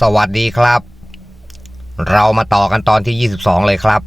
สวัสดีครับ เรามาต่อกันตอนที่ 22 เลยครับ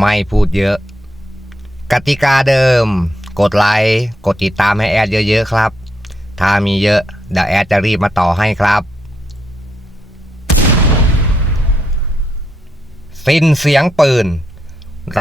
ไม่พูดเยอะ กติกาเดิม กดไลค์กดติดตามให้แอดเยอะๆครับ ถ้ามีเยอะ เดี๋ยวแอดจะรีบมาต่อให้ครับ สิ้นเสียงปืน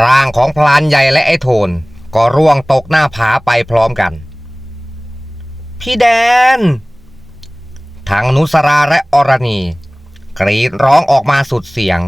ร่างของพลานใหญ่และไอ้โทน ก็ร่วงตกหน้าผาไปพร้อมกัน พี่แดนทั้งนุสราและอรณี กรีดร้องออกมาสุดเสียง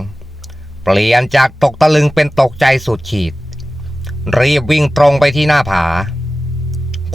เปลี่ยนจากตกตะลึงเป็นตกใจสุดขีด รีบวิ่งตรงไปที่หน้าผา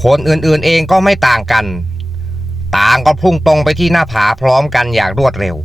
คนอื่นๆเองก็ไม่ต่างกัน ต่างก็พุ่งตรงไปที่หน้าผาพร้อมกันอย่างรวดเร็ว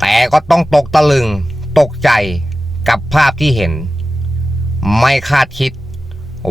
แต่ก็ต้องตกตะลึง ตกใจกับภาพที่เห็น ไม่คาดคิด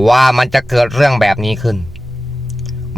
ว่ามันจะเกิดเรื่องแบบนี้ขึ้น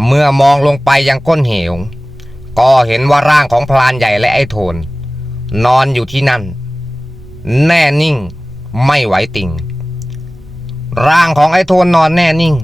เมื่อมองลงไปยังก้นเหว ก็เห็นว่าร่างของพลานใหญ่และไอ้โทน นอนอยู่ที่นั่น แน่นิ่งไม่ไหวติงร่างของไอ้โทนนอนแน่นิ่ง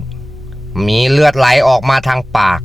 มีเลือดไหลออกมาทางปาก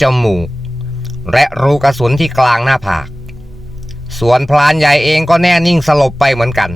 จมูก และรูกระสุนที่กลางหน้าผาก ส่วนพลานใหญ่เองก็แน่นิ่งสลบไปเหมือนกัน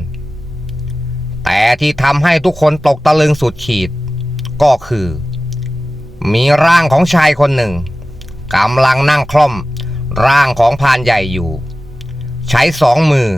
แต่ที่ทำให้ทุกคนตกตะลึงสุดขีด ก็คือ มีร่างของชายคนหนึ่ง กำลังนั่งคล่อม ร่างของพรานใหญ่อยู่ ใช้สองมือ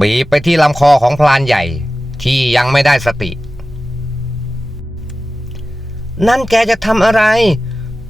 บีบไปที่ลำคอของพรานใหญ่ ที่ยังไม่ได้สติ นั่นแกจะทำอะไร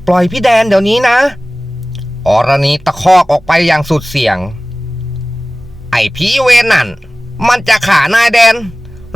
ปล่อยพี่แดนเดี๋ยวนี้นะ อรณีตะคอกออกไปอย่างสุดเสียง ไอ้ผีเวนนั่น มันจะขานายแดน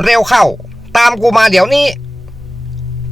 เร็วเข้า ตามกูมาเดี๋ยวนี้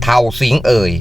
เท่าสิงเอ่ย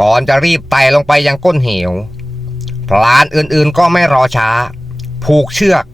ก่อนจะรีบไต่ลงไปยังก้นเหว พลานอื่นๆก็ไม่รอช้า ผูกเชือก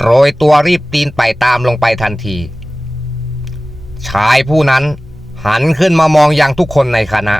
โรยตัวรีบตีนไปตามลงไปทันที ชายผู้นั้นหันขึ้นมามองยังทุกคนในคณะ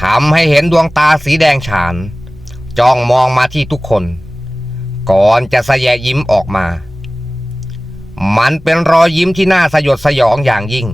ทำให้เห็นดวงตาสีแดงฉาน จ้องมองมาที่ทุกคน ก่อนจะสะแยยิ้มออกมา มันเป็นรอยยิ้มที่น่าสยดสยองอย่างยิ่ง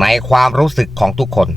ในความรู้สึกของทุกคน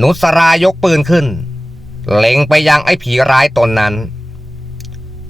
นุสรายกปืนขึ้น เล็งไปยังไอ้ผีร้ายตนนั้น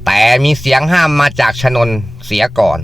แต่มีเสียงห้ามมาจากชนนเสียก่อน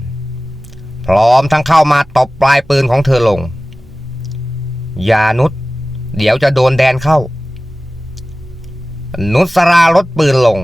พร้อมทั้งเข้ามาตบปลายปืนของเธอลง ยานุษเดี๋ยวจะโดนแดนเข้า นุสราลดปืนลง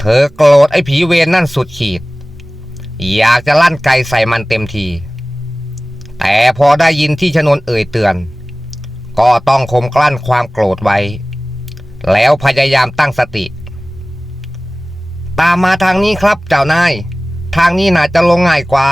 เธอโกรธไอ้ผีเวรนั่นสุดขีด อยากจะลั่นไกใส่มันเต็มที แต่พอได้ยินที่ชนนเอ่ยเตือน ก็ต้องคมกลั้นความโกรธไว้ แล้วพยายามตั้งสติ ตามมาทางนี้ครับเจ้านาย ทางนี้น่าจะลงง่ายกว่า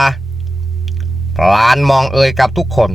พลานมองเอ่ยกับทุกคน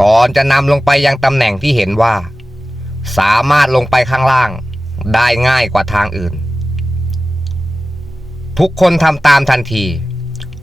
ก่อนจะนำลงไปยังตำแหน่งที่เห็นว่า สามารถลงไปข้างล่าง ได้ง่ายกว่าทางอื่น ทุกคนทำตามทันที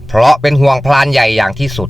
เพราะเป็นห่วงพลานใหญ่อย่างที่สุด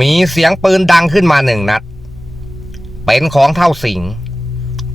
มีเสียงปืนดังขึ้นมาหนึ่งนัด เป็นของเท่าสิง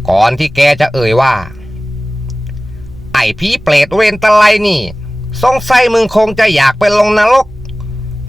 ก่อนที่แกจะเอ่ยว่า ไอ้พี่เปรตเวนตะไลนี่สงสัยมึงคงจะอยากไปลงนรก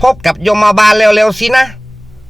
พบกับยมาบาลเร็วๆสินะ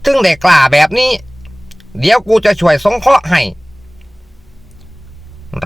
ถึงได้กล้าแบบนี้ เดี๋ยวกูจะช่วยสงเคราะห์ให้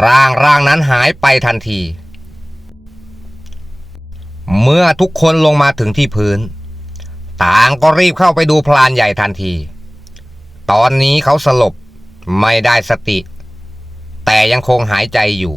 ร่างร่างนั้นหายไปทันที เมื่อทุกคนลงมาถึงที่พื้น ต่างก็รีบเข้าไปดูพลานใหญ่ทันที ตอนนี้เขาสลบไม่ได้สติ แต่ยังคงหายใจอยู่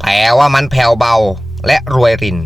แต่ว่ามันแผ่วเบาและรวยริน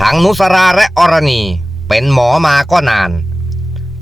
ทั้งนุสราและอรณีเป็นหมอมาก็นาน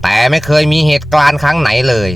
แต่ไม่เคยมีเหตุการณ์ครั้งไหนเลย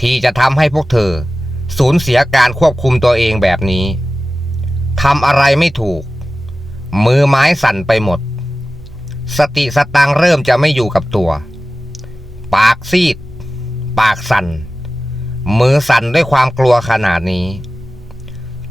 ที่จะทำให้พวกเธอ สูญเสียการควบคุมตัวเองแบบนี้ทำอะไรไม่ถูก มือไม้สั่นไปหมด สติสตังเริ่มจะไม่อยู่กับตัว ปากซีด ปากสั่น มือสั่นด้วยความกลัวขนาดนี้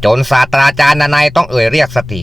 จนศาสตราจารย์นายต้องเอ่ยเรียกสติ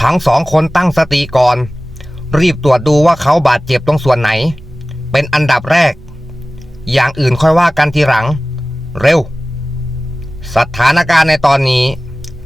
ทั้งสองคนตั้งสติก่อน รีบตรวจดูว่าเขาบาดเจ็บตรงส่วนไหน เป็นอันดับแรก อย่างอื่นค่อยว่ากันทีหลัง เร็ว สถานการณ์ในตอนนี้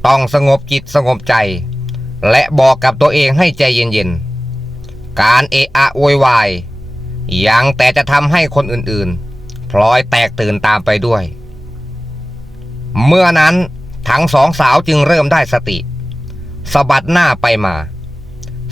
ต้องสงบจิตสงบใจ และบอกกับตัวเองให้ใจเย็นๆการเอะอะโวยวาย ยังแต่จะทำให้คนอื่นๆ พลอยแตกตื่นตามไปด้วย เมื่อนั้นทั้งสองสาวจึงเริ่มได้สติสะบัดหน้าไปมา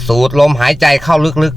สูดลมหายใจเข้าลึก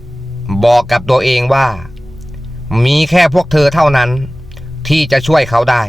ๆ บอกกับตัวเองว่า มีแค่พวกเธอเท่านั้น ที่จะช่วยเขาได้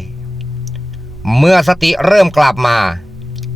เมื่อสติเริ่มกลับมา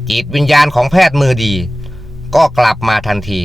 จิตวิญญาณของแพทย์มือดี ก็กลับมาทันที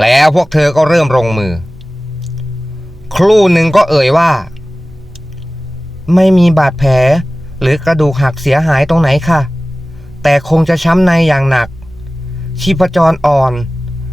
แล้วพวกเธอก็เริ่มลงมือ ครู่หนึ่งก็เอ่ยว่า ไม่มีบาดแผล หรือกระดูกหักเสียหายตรงไหนค่ะ แต่คงจะช้ำในอย่างหนัก ชีพจรอ่อน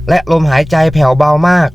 และลมหายใจแผ่วเบามาก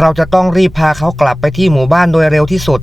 เราจะต้องรีบพาเขากลับไปที่หมู่บ้านโดยเร็วที่สุด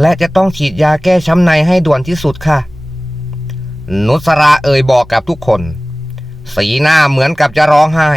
และจะต้องฉีดยาแก้ช้ำในให้ด่วนที่สุดค่ะ นุสราเอ่ยบอกกับทุกคน สีหน้าเหมือนกับจะร้องไห้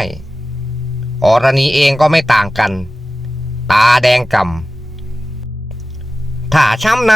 อรณีเองก็ไม่ต่างกัน ตาแดงกำถ้าช้ำใน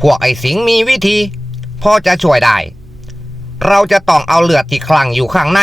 พวกไอ้สิงมีวิธีพอจะช่วยได้ เราจะต้องเอาเลือดที่คลั่งอยู่ข้างใน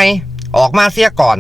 ออกมาเสียก่อน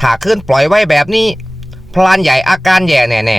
ถ้าขึ้นปล่อยไว้แบบนี้ พลานใหญ่อาการแย่แน่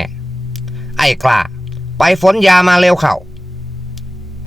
ๆ ไอ้กล้า ไปฝนยามาเร็วเข้า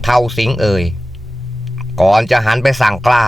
เท่าสิงเอ่ย ก่อนจะหันไปสั่งกล้า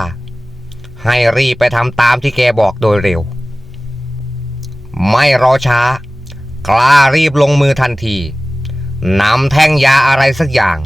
ให้รีไปทำตามที่แกบอกโดยเร็ว ไม่รอช้า กล้ารีบลงมือทันทีนำแท่งยาอะไรสักอย่าง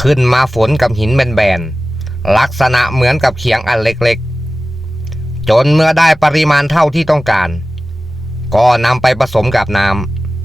ขึ้นมาฝนกับหินแบนๆลักษณะเหมือนกับเขียงอันเล็กๆ จนเมื่อได้ปริมาณเท่าที่ต้องการ ก็นำไปผสมกับน้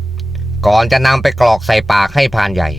ำก่อนจะนำไปกรอกใส่ปากให้พานใหญ่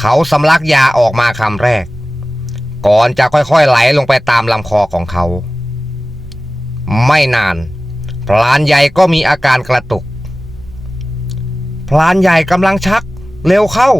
เขาสำลักยาออกมาคำแรก ก่อนจะค่อยๆไหลลงไปตามลำคอของเขา ไม่นานพลานใหญ่ก็มีอาการกระตุก พลานใหญ่กำลังชัก เร็วเข้า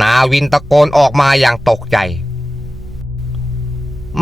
นาวินตะโกนออกมาอย่างตกใจ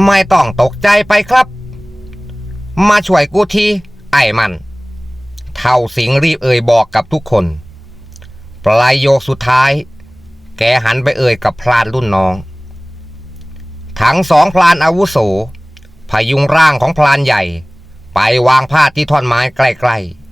ไม่ต้องตกใจไปครับ มาช่วยกูทีไอ้มัน เท่าสิงรีบเอ่ยบอกกับทุกคน ปลายโยคสุดท้าย แกหันไปเอ่ยกับพลานรุ่นน้อง ทั้งสองพลานอาวุโส พยุงร่างของพลานใหญ่ ไปวางพาดที่ท่อนไม้ใกล้ๆ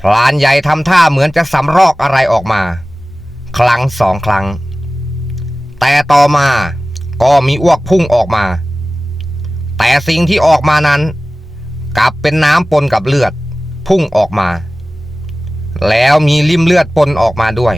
พลานใหญ่ทำท่าเหมือนจะสำรอกอะไรออกมา ครั้งสองครั้ง แต่ต่อมาก็มีอ้วกพุ่งออกมา แต่สิ่งที่ออกมานั้น กลับเป็นน้ำปนกับเลือด พุ่งออกมา แล้วมีริมเลือดปนออกมาด้วย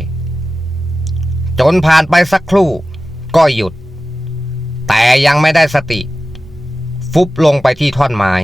จนผ่านไปสักครู่ก็หยุด แต่ยังไม่ได้สติ ฟุบลงไปที่ท่อนไม้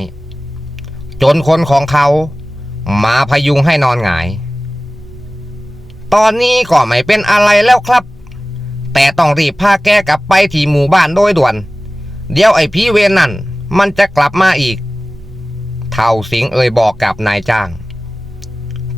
จนคนของเขา มาพยุงให้นอนหงาย ตอนนี้ก็ไม่เป็นอะไรแล้วครับ แต่ต้องรีบพาแกกลับไปที่หมู่บ้านโดยด่วน เดี๋ยวไอ้พี่เวนนั่น มันจะกลับมาอีก เท่าสิงเอ่ยบอกกับนายจ้าง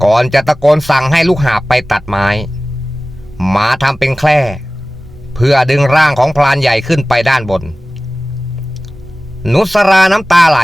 ก่อนจะตะโกนสั่งให้ลูกหาไปตัดไม้ มาทำเป็นแคร่เพื่อดึงร่างของพลานใหญ่ขึ้นไปด้านบน นุสราน้ำตาไหล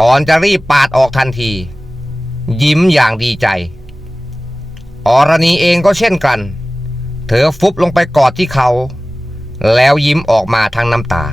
ก่อนจะรีบปาดออกทันที ยิ้มอย่างดีใจ อรณีเองก็เช่นกัน เธอฟุบลงไปกอดที่เขา แล้วยิ้มออกมาทั้งน้ำตา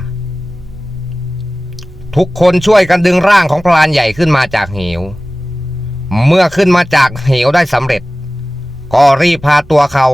ทุกคนช่วยกันดึงร่างของพลานใหญ่ขึ้นมาจากเหว เมื่อขึ้นมาจากเหวได้สำเร็จ ก็รีบพาตัวเขา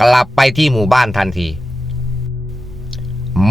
กลับไปที่หมู่บ้านทันที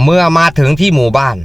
เมื่อมาถึงที่หมู่บ้าน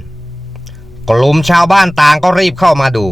กลุ่มชาวบ้านต่างก็รีบเข้ามาดู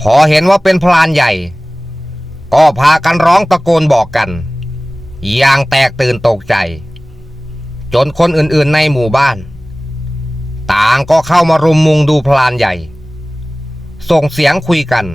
พอเห็นว่าเป็นพลานใหญ่ ก็พากันร้องตะโกนบอกกัน อย่างแตกตื่นตกใจ จนคนอื่นๆในหมู่บ้าน ต่างก็เข้ามารุมมุงดูพลานใหญ่ ส่งเสียงคุยกัน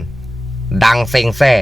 ดังเซ็งแซ่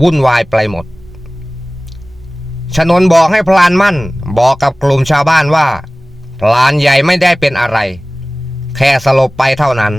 วุ่นวายไปหมดชนนบอกให้พลานมั่นบอกกับกลุ่มชาวบ้านว่า พลานใหญ่ไม่ได้เป็นอะไร แค่สลบไปเท่านั้น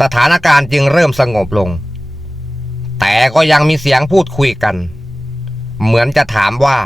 สถานการณ์จึงเริ่มสงบลง แต่ก็ยังมีเสียงพูดคุยกัน เหมือนจะถามว่า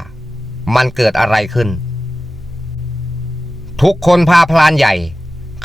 มันเกิดอะไรขึ้น ทุกคนพาพลานใหญ่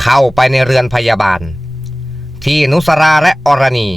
เข้าไปในเรือนพยาบาล ที่นุสราและอรณี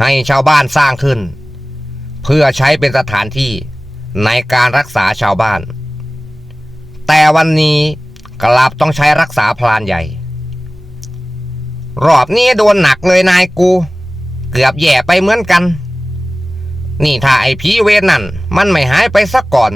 ให้ชาวบ้านสร้างขึ้น เพื่อใช้เป็นสถานที่ในการรักษาชาวบ้าน แต่วันนี้กลับต้องใช้รักษาพลานใหญ่ รอบนี้โดนหนักเลยนายกู เกือบแย่ไปเหมือนกัน นี่ถ้าไอ้ผีเวรนั่น มันไม่หายไปสักก่อน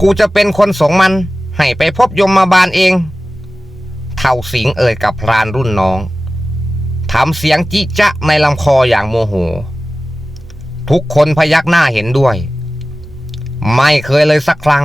กูจะเป็นคนส่งมัน ให้ไปพบยมมาบาลเอง เท่าสิงเอ่ยกับพรานรุ่นน้องทำเสียงจิจะในลำคออย่างโมโห ทุกคนพยักหน้าเห็นด้วย ไม่เคยเลยสักครั้ง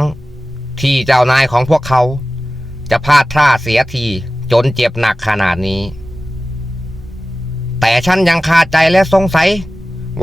ที่เจ้านายของพวกเขา จะพลาดท่าเสียทีจนเจ็บหนักขนาดนี้ แต่ฉันยังคาใจและสงสัย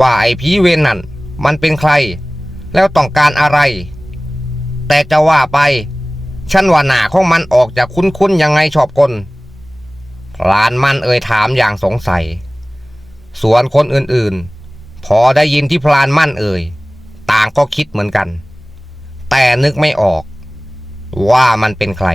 ว่าไอ้ผีเวรนั่นมันเป็นใคร แล้วต้องการอะไร แต่จะว่าไป ฉันว่าหน้าของมันออกจากคุ้นๆยังไงชอบกลพลานมันเอ่ยถามอย่างสงสัย ส่วนคนอื่นๆ พอได้ยินที่พลานมั่นเอ่ย ต่างก็คิดเหมือนกัน แต่นึกไม่ออก ว่ามันเป็นใคร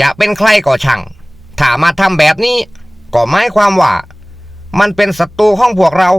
จะเป็นใครก็ช่าง ถ้ามาทำแบบนี้ ก็หมายความว่า มันเป็นศัตรูของพวกเรา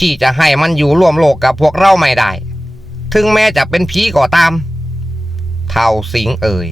ที่จะให้มันอยู่ร่วมโลกกับพวกเราไม่ได้ ถึงแม้จะเป็นผีก็ตาม เท่าสิงเอ่ย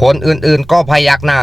คนอื่นๆก็พยักหน้า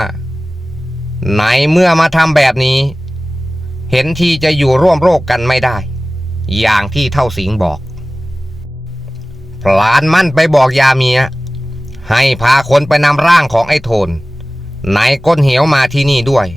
ไหนเมื่อมาทำแบบนี้ เห็นทีจะอยู่ร่วมโลกกันไม่ได้ อย่างที่เท่าสิงบอกพลานมั่นไปบอกยาเมีย ให้พาคนไปนำร่างของไอ้โทน ในก้นเหวมาที่นี่ด้วย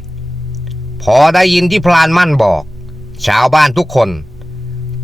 พอได้ยินที่พลานมั่นบอก ชาวบ้านทุกคน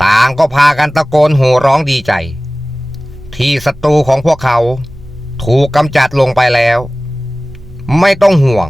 ต่างก็พากันตะโกนโห่ร้องดีใจ ที่ศัตรูของพวกเขา ถูกกำจัดลงไปแล้ว ไม่ต้องห่วง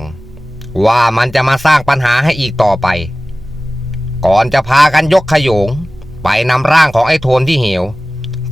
ว่ามันจะมาสร้างปัญหาให้อีกต่อไป ก่อนจะพากันยกขยง ไปนำร่างของไอ้โทนที่เหว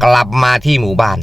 กลับมาที่หมู่บ้าน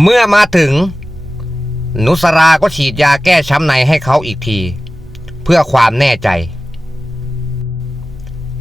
เมื่อมาถึง นุสราก็ฉีดยาแก้ช้ำในให้เขาอีกที เพื่อความแน่ใจ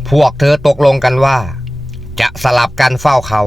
พวกเธอตกลงกันว่า จะสลับกันเฝ้าเขา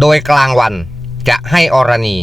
โดยกลางวันจะให้อรณี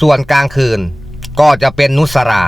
ส่วนกลางคืนก็จะเป็นนุสรา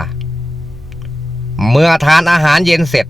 เมื่อทานอาหารเย็นเสร็จ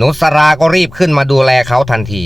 นุสราก็รีบขึ้นมาดูแลเขาทันที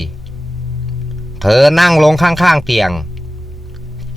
เธอนั่งลงข้างๆเตียง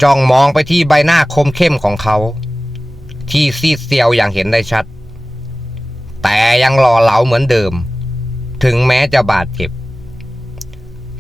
จ้องมองไปที่ใบหน้าคมเข้มของเขา ที่ซีดเซียวอย่างเห็นได้ชัด แต่ยังหล่อเหลาเหมือนเดิม ถึงแม้จะบาดเจ็บ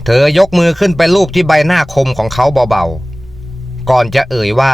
เธอยกมือขึ้นไปลูบที่ใบหน้าคมของเขาเบาๆ ก่อนจะเอ่ยว่า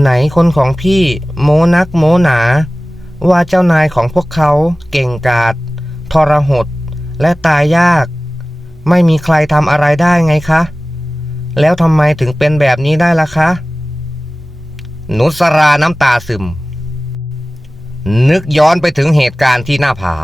ไหนคนของพี่โมนักโมหนา ว่าเจ้านายของพวกเขาเก่งกาจทรหดและตายยาก ไม่มีใครทำอะไรได้ไงคะ แล้วทำไมถึงเป็นแบบนี้ได้ล่ะคะ นุสราน้ำตาซึม นึกย้อนไปถึงเหตุการณ์ที่หน้าผา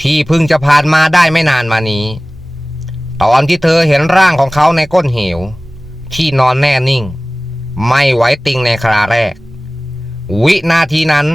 ที่เพิ่งจะผ่านมาได้ไม่นานมานี้ ตอนที่เธอเห็นร่างของเขาในก้นเหว ที่นอนแน่นิ่ง ไม่ไหวติงในคราแรก วินาทีนั้น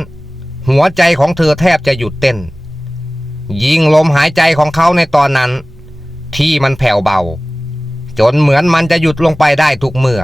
หัวใจของเธอแทบจะหยุดเต้น ยิ่งลมหายใจของเขาในตอนนั้น ที่มันแผ่วเบา จนเหมือนมันจะหยุดลงไปได้ทุกเมื่อ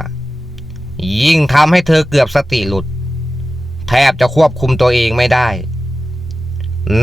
ยิ่งทำให้เธอเกือบสติหลุด แทบจะควบคุมตัวเองไม่ได้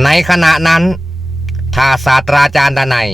ในขณะนั้น ถ้าศาสตราจารย์ดนัย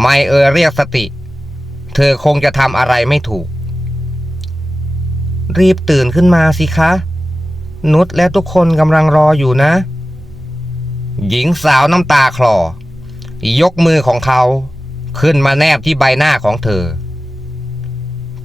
ไม่เอ่ยเรียกสติ เธอคงจะทำอะไรไม่ถูก รีบตื่นขึ้นมาสิคะ นุชและทุกคนกำลังรออยู่นะ หญิงสาวน้ำตาคลอ ยกมือของเขาขึ้นมาแนบที่ใบหน้าของเธอ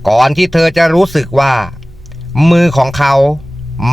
ก่อนที่เธอจะรู้สึกว่า มือของเขา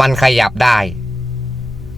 มันขยับได้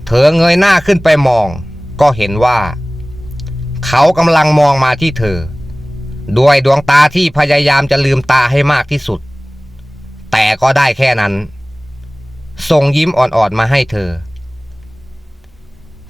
เธอเงยหน้าขึ้นไปมอง ก็เห็นว่า เขากำลังมองมาที่เธอ ด้วยดวงตาที่พยายามจะลืมตาให้มากที่สุด แต่ก็ได้แค่นั้น ส่งยิ้มอ่อนๆมาให้เธอ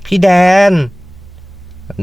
พี่แดน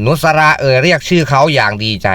นุสราเอ่ยเรียกชื่อเขาอย่างดีใจ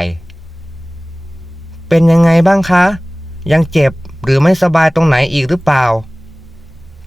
เป็นยังไงบ้างคะ ยังเจ็บหรือไม่สบายตรงไหนอีกหรือเปล่า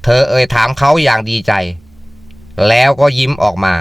เธอเอ่ยถามเขาอย่างดีใจ แล้วก็ยิ้มออกมา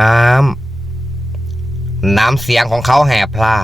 น้ำ น้ำเสียงของเขาแหบพล่า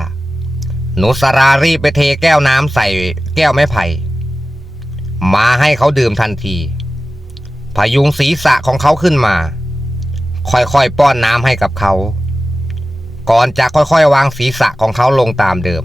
นุสรารีบไปเทแก้วน้ำใส่แก้วไม้ไผ่ มาให้เขาดื่มทันที พยุงศีรษะของเขาขึ้นมา ค่อยๆป้อนน้ำให้กับเขา ก่อนจะค่อยๆ วางศีรษะของเขาลงตามเดิม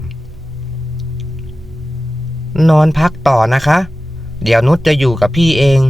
นอนพักต่อนะคะ เดี๋ยวนุชจะอยู่กับพี่เอง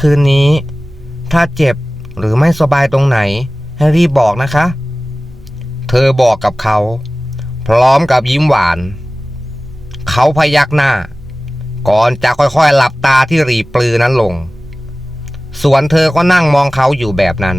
คืนนี้ ถ้าเจ็บหรือไม่สบายตรงไหน ให้รีบบอกนะคะ เธอบอกกับเขา พร้อมกับยิ้มหวาน เขาพยักหน้า ก่อนจะค่อยๆหลับตาที่รีปลือนั้นลง ส่วนเธอก็นั่งมองเขาอยู่แบบนั้น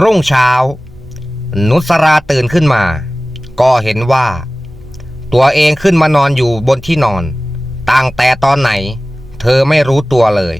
รุ่งเช้า นุสราตื่นขึ้นมา ก็เห็นว่า ตัวเองขึ้นมานอนอยู่บนที่นอนตั้งแต่ตอนไหน เธอไม่รู้ตัวเลย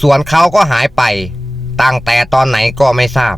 ส่วนเขาก็หายไปตั้งแต่ตอนไหนก็ไม่ทราบ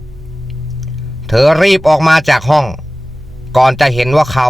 เธอรีบออกมาจากห้อง ก่อนจะเห็นว่าเขา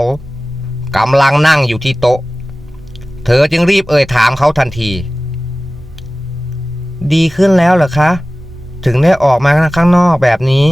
กำลังนั่งอยู่ที่โต๊ะ เธอจึงรีบเอ่ยถามเขาทันที ดีขึ้นแล้วเหรอคะ ถึงได้ออกมาข้างนอกแบบนี้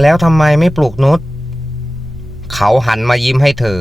แล้วทำไมไม่ปลุกนุช เขาหันมายิ้มให้เธอ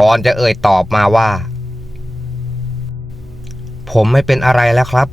ก่อนจะเอ่ยตอบมาว่า ผมไม่เป็นอะไรแล้วครับ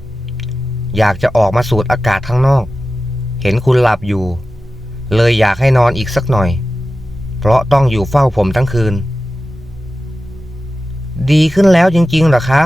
อยากจะออกมาสูดอากาศข้างนอก เห็นคุณหลับอยู่ เลยอยากให้นอนอีกสักหน่อย เพราะต้องอยู่เฝ้าผมทั้งคืน ดีขึ้นแล้วจริงๆหรอคะ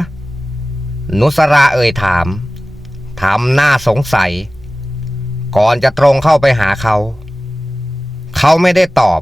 นุสราเอ่ยถามทำหน้าสงสัย ก่อนจะตรงเข้าไปหาเขา เขาไม่ได้ตอบ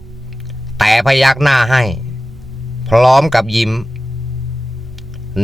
แต่พยักหน้าให้ พร้อมกับยิ้ม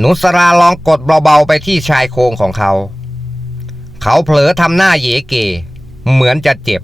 นุสราลองกดเบาๆไปที่ชายโครงของเขา เขาเผลอทำหน้าเยเก เหมือนจะเจ็บ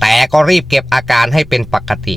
แต่ก็รีบเก็บอาการให้เป็นปกติ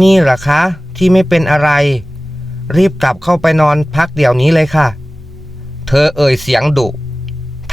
นี่หรอคะ ที่ไม่เป็นอะไร รีบกลับเข้าไปนอนพักเดี๋ยวนี้เลยค่ะ เธอเอ่ยเสียงดุ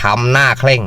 ทำหน้าเคร่ง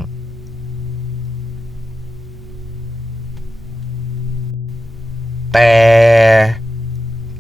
แต่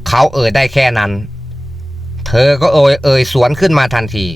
เขาเอ่ยได้แค่นั้น เธอก็เอ่ยเอ่ยสวนขึ้นมาทันที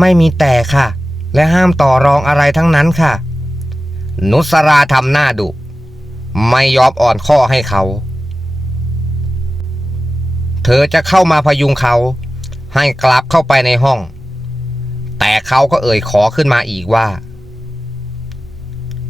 ไม่มีแต่ค่ะ และห้ามต่อรองอะไรทั้งนั้นค่ะ นุสราทำหน้าดุ ไม่ยอมอ่อนข้อให้เขา เธอจะเข้ามาพยุงเขา ให้กลับเข้าไปในห้อง แต่เขาก็เอ่ยขอขึ้นมาอีกว่า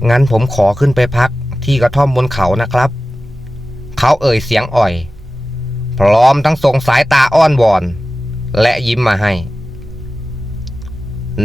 งั้นผมขอขึ้นไปพัก ที่กระท่อมบนเขานะครับ เขาเอ่ยเสียงอ่อย พร้อมทั้งส่งสายตาอ้อนวอน และยิ้มมาให้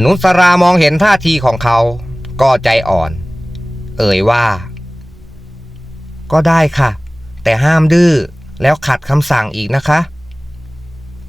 นุสรามองเห็นท่าทีของเขาก็ใจอ่อน เอ่ยว่า ก็ได้ค่ะ แต่ห้ามดื้อแล้วขัดคำสั่งอีกนะคะ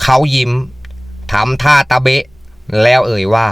เขายิ้มทำท่าตะเบะ แล้วเอ่ยว่า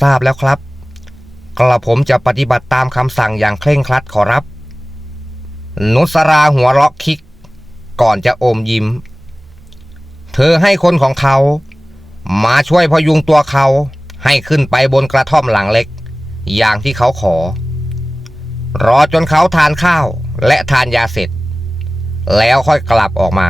ทราบแล้วครับ กระผมจะปฏิบัติตามคำสั่งอย่างเคร่งครัดขอรับ นุสราหัวเราะคิก ก่อนจะอมยิ้ม เธอให้คนของเขา มาช่วยพยุงตัวเขาให้ขึ้นไปบนกระท่อมหลังเล็ก อย่างที่เขาขอ รอจนเขาทานข้าวและทานยาเสร็จ แล้วค่อยกลับออกมา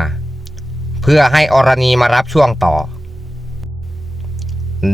เพื่อให้อรณีมารับช่วงต่อ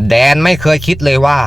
แดนไม่เคยคิดเลยว่า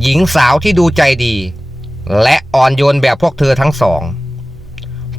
หญิงสาวที่ดูใจดี และอ่อนโยนแบบพวกเธอทั้งสอง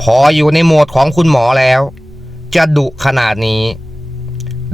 พออยู่ในโหมดของคุณหมอแล้ว จะดุขนาดนี้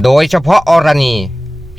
โดยเฉพาะอรณี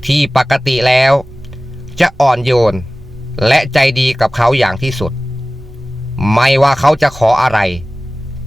ที่ปกติแล้ว จะอ่อนโยน และใจดีกับเขาอย่างที่สุด ไม่ว่าเขาจะขออะไร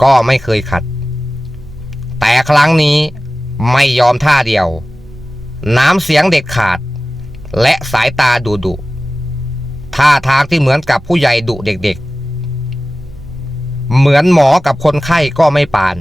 ก็ไม่เคยขัด แต่ครั้งนี้ไม่ยอมท่าเดียว น้ำเสียงเด็ดขาด และสายตาดุดุ ท่าทางที่เหมือนกับผู้ใหญ่ดุเด็กๆ เหมือนหมอกับคนไข้ก็ไม่ปาน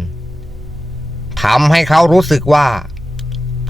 ทำให้เขารู้สึกว่า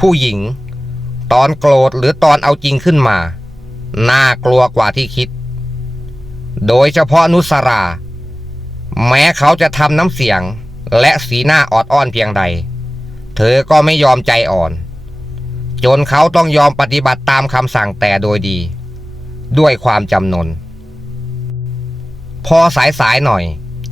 ผู้หญิง ตอนโกรธหรือตอนเอาจริงขึ้นมา น่ากลัวกว่าที่คิด โดยเฉพาะนุสรา แม้เขาจะทำน้ำเสียงและสีหน้าออดอ้อนเพียงใด เธอก็ไม่ยอมใจอ่อน จนเขาต้องยอมปฏิบัติตามคำสั่งแต่โดยดี ด้วยความจำนน พอสายสายๆหน่อย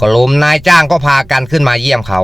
กลุ่มนายจ้างก็พากันขึ้นมาเยี่ยมเขา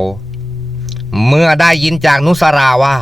เมื่อได้ยินจากนุสราว่า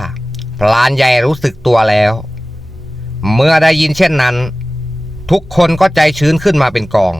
พลานใหญ่รู้สึกตัวแล้ว เมื่อได้ยินเช่นนั้น ทุกคนก็ใจชื้นขึ้นมาเป็นกอง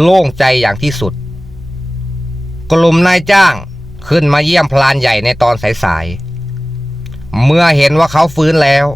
โล่งใจอย่างที่สุด กลุ่มนายจ้างขึ้นมาเยี่ยมพลานใหญ่ในตอนสายๆเมื่อเห็นว่าเขาฟื้นแล้ว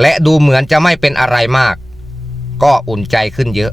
และดูเหมือนจะไม่เป็นอะไรมาก ก็อุ่นใจขึ้นเยอะ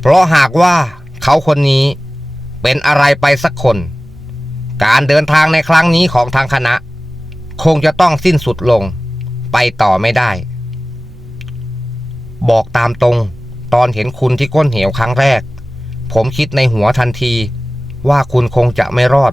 เพราะหากว่าเขาคนนี้เป็นอะไรไปสักคน การเดินทางในครั้งนี้ของทางคณะ คงจะต้องสิ้นสุดลง ไปต่อไม่ได้ บอกตามตรงตอนเห็นคุณที่ก้นเหวครั้งแรก ผมคิดในหัวทันทีว่าคุณคงจะไม่รอด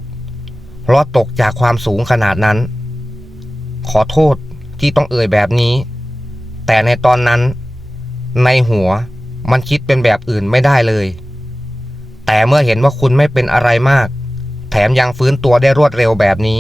เพราะตกจากความสูงขนาดนั้น ขอโทษ ที่ต้องเอ่ยแบบนี้ แต่ในตอนนั้น ในหัวมันคิดเป็นแบบอื่นไม่ได้เลย แต่เมื่อเห็นว่าคุณไม่เป็นอะไรมาก แถมยังฟื้นตัวได้รวดเร็วแบบนี้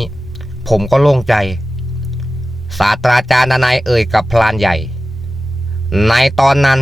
ผมก็โล่งใจ ศาสตราจารย์นายเอ่ยกับพลานใหญ่ ในตอนนั้น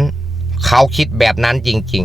เขาคิดแบบนั้นจริง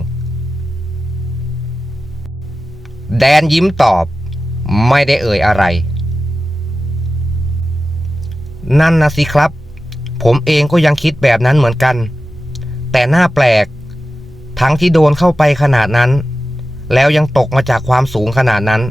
ๆ แดนยิ้มตอบ ไม่ได้เอ่ยอะไร นั่นนะสิครับ ผมเองก็ยังคิดแบบนั้นเหมือนกัน แต่น่าแปลก ทั้งที่โดนเข้าไปขนาดนั้น แล้วยังตกมาจากความสูงขนาดนั้น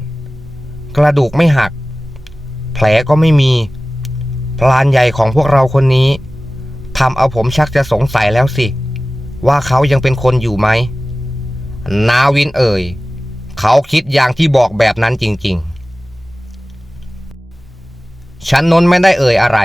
กระดูกไม่หัก แผลก็ไม่มี พลานใหญ่ของพวกเราคนนี้ทำเอาผมชักจะสงสัยแล้วสิ ว่าเขายังเป็นคนอยู่ไหม นาวินเอ่ย เขาคิดอย่างที่บอกแบบนั้นจริง ๆ ฉันนนไม่ได้เอ่ยอะไร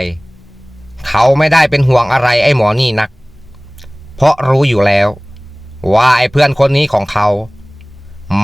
เขาไม่ได้เป็นห่วงอะไรไอ้หมอนี่นัก เพราะรู้อยู่แล้ว ว่าไอ้เพื่อนคนนี้ของเขา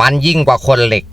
มันยิ่งกว่าคนเหล็ก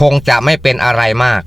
คงจะไม่เป็นอะไรมาก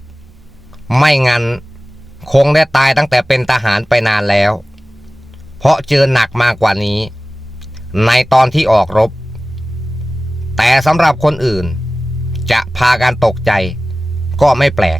ไม่งั้น คงได้ตายตั้งแต่เป็นทหารไปนานแล้ว เพราะเจอหนักมากกว่านี้ ในตอนที่ออกรบ แต่สำหรับคนอื่น จะพากันตกใจก็ไม่แปลก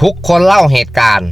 ทุกคนเล่าเหตุการณ์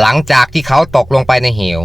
หลังจากที่เขาตกลงไปในเหว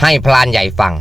ให้พลานใหญ่ฟัง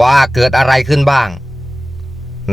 ว่าเกิดอะไรขึ้นบ้าง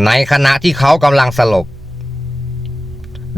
ในขณะที่เขากำลังสลบ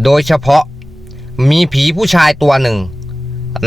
โดยเฉพาะมีผีผู้ชายตัวหนึ่ง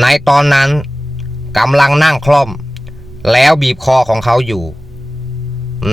ในตอนนั้นกำลังนั่งคล่อม แล้วบีบคอของเขาอยู่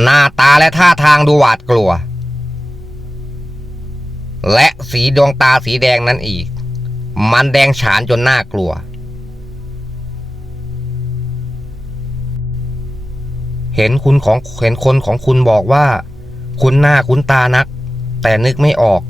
หน้าตาและท่าทางดูหวาดกลัว และสีดวงตาสีแดงนั้นอีก มันแดงฉานจนน่ากลัว เห็นคุณของเห็นคนของคุณบอกว่า คุณหน้าคุณตานัก แต่นึกไม่ออก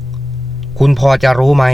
คุณพอจะรู้ไหม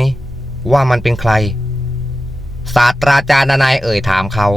ว่ามันเป็นใคร ศาสตราจารย์นายเอ่ยถามเขา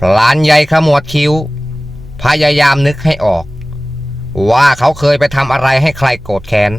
พลานใหญ่ขมวดคิ้ว พยายามนึกให้ออก ว่าเขาเคยไปทำอะไรให้ใครโกรธแค้น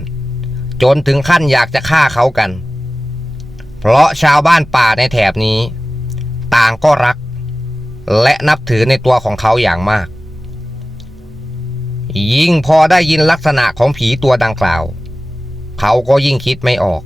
จนถึงขั้นอยากจะฆ่าเขากัน เพราะชาวบ้านป่าในแถบนี้ ต่างก็รัก และนับถือในตัวของเขาอย่างมาก ยิ่งพอได้ยินลักษณะของผีตัวดังกล่าว เขาก็ยิ่งคิดไม่ออก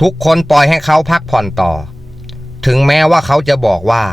ทุกคนปล่อยให้เขาพักผ่อนต่อ ถึงแม้ว่าเขาจะบอกว่า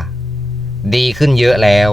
ดีขึ้นเยอะแล้ว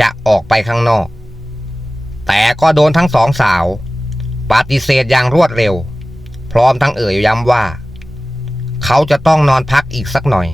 จะออกไปข้างนอก แต่ก็โดนทั้งสองสาว ปฏิเสธอย่างรวดเร็ว พร้อมทั้งเอ่ยย้ำว่า เขาจะต้องนอนพักอีกสักหน่อย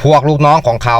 พวกลูกน้องของเขา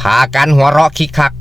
พากันหัวเราะคิกคัก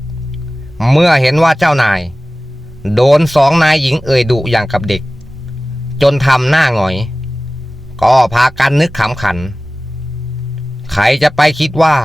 เมื่อเห็นว่าเจ้านาย โดนสองนายหญิงเอ่ยดุอย่างกับเด็ก จนทำหน้าหงอย ก็พากันนึกขำขัน ใครจะไปคิดว่า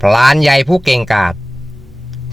พลานใหญ่ผู้เก่งกาจ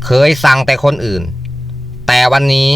เคยสั่งแต่คนอื่น แต่วันนี้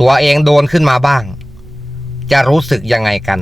ตัวเองโดนขึ้นมาบ้าง จะรู้สึกยังไงกัน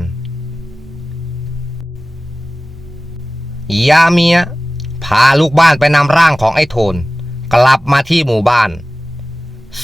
ยาเมีย พาลูกบ้านไปนำร่างของไอ้โทน กลับมาที่หมู่บ้าน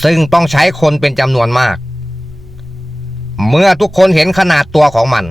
ซึ่งต้องใช้คนเป็นจำนวนมาก เมื่อทุกคนเห็นขนาดตัวของมัน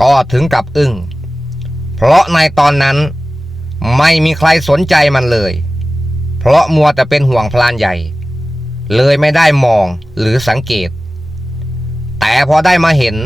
ก็ถึงกับอึ้ง เพราะในตอนนั้นไม่มีใครสนใจมันเลย เพราะมัวแต่เป็นห่วงพลานใหญ่ เลยไม่ได้มองหรือสังเกต แต่พอได้มาเห็น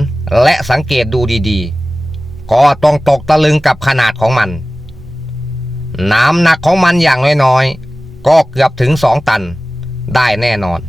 และสังเกตดูดีๆ ก็ต้องตกตะลึงกับขนาดของมัน น้ำหนักของมันอย่างน้อยๆ ก็เกือบถึงสองตันได้แน่นอน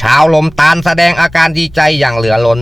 ชาวลมตาลแสดงอาการดีใจอย่างเหลือล้น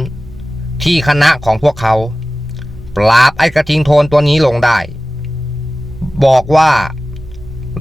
ที่คณะของพวกเขา ปราบไอ้กระทิงโทนตัวนี้ลงได้ บอกว่า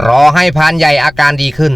รอให้พรานใหญ่อาการดีขึ้น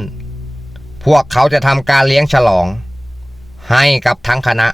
พวกเขาจะทำการเลี้ยงฉลอง ให้กับทั้งคณะ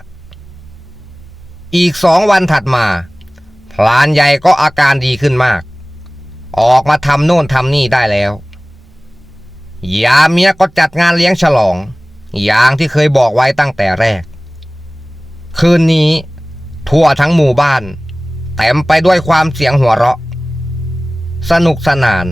อีกสองวันถัดมา พลานใหญ่ก็อาการดีขึ้นมาก ออกมาทำโน่นทำนี่ได้แล้ว ยาเมียก็จัดงานเลี้ยงฉลอง อย่างที่เคยบอกไว้ตั้งแต่แรก คืนนี้ ทั่วทั้งหมู่บ้าน เต็มไปด้วยความเสียงหัวเราะ สนุกสนาน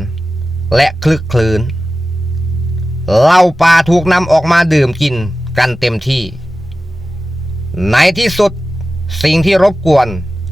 และคลึกคลืนเหล้าปลาถูกนำออกมาดื่มกินกันเต็มที่ ในที่สุดสิ่งที่รบกวน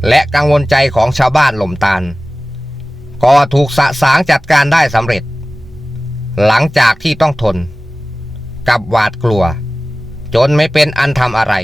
และกังวลใจของชาวบ้านหล่มตาล ก็ถูกสะสางจัดการได้สำเร็จ หลังจากที่ต้องทน กับหวาดกลัว จนไม่เป็นอันทำอะไร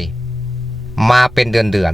มาเป็นเดือนเดือน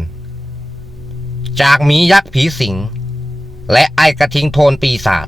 ๆจากมียักษ์ผีสิง และไอกระทิงโทนปีศาจ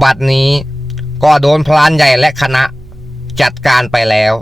บัดนี้ก็โดนพลานใหญ่และคณะจัดการไปแล้ว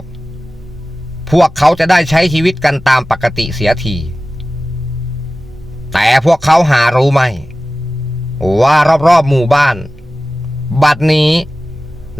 พวกเขาจะได้ใช้ชีวิตกันตามปกติเสียที แต่พวกเขาหารู้ไหม ว่ารอบๆหมู่บ้าน บัดนี้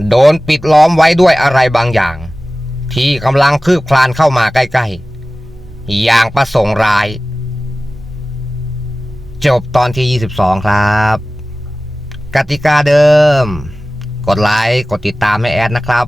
โดนปิดล้อมไว้ด้วยอะไรบางอย่าง ที่กำลังคืบคลานเข้ามาใกล้ๆ อย่างประสงค์ร้าย จบตอนที่ 22 ครับ กติกาเดิม กดไลค์กดติดตามให้แอดนะครับ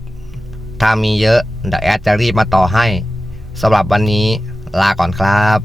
ถ้ามีเยอะเดี๋ยวแอดจะรีบมาต่อให้สำหรับวันนี้ลาก่อนครับ